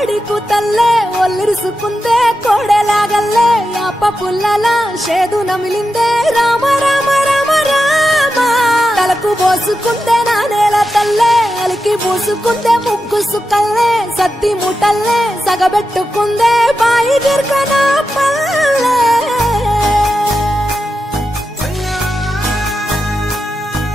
కోడి తల్లే ఒల్లిరుసుకుందే కోడెలాగల్లే యాప పుల్లల షేదు నమిలిందే. రామ రామ రామ రామ. తలకు పోసుకుందే నా నేల తల్లే అలికి పూసుకుందే ముగ్గు సుకల్లే సద్ది ముటల్లే సగబెట్టుకుందే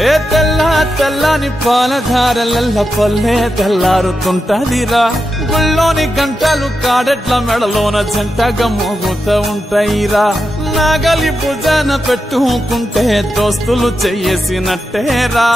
ఏ తెల్ల తెల్లని పాలధారలల్ల పల్లె తెల్లారుతుంటదిరా. గుళ్ళోని గంటలు కాడెట్ల మెడలోన జంటగా మోగుతూ ఉంటాయిరా. నాగలి భుజాన పెట్టుకుంటే దోస్తులు చెయ్యేసినట్టేరా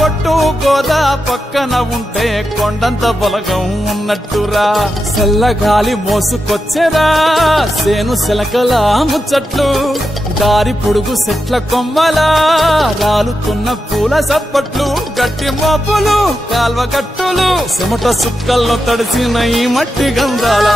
కొట్టు గోదా పక్కన ఉంటే కొండంత బలగం ఉన్నట్టురా. చల్లగాలి మోసుకొచ్చేరా. సేను శిలకల ముచ్చట్లు. దారి పొడుగు సెట్ల కొమ్మలా రాలుతున్న పూల సప్పట్లు గట్టి మోపులు కాల్వ కట్టులు సిమట సుక్కల్లో తడిసిన ఈ మట్టి గంధాల.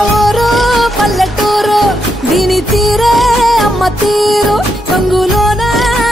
పల్లెటూరు దీని తీరే అమ్మ తీరు. కొంగులోన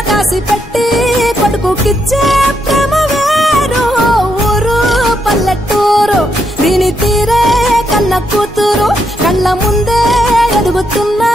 కాసి పెట్టి కొడుకుకిచ్చే ప్రేమ వేరు. ఊరు పల్లెటూరు దీని తీరే కన్న కూతురు. కళ్ళ ముందే ఎదుగుతున్నా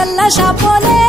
咱拉沙坡嘞。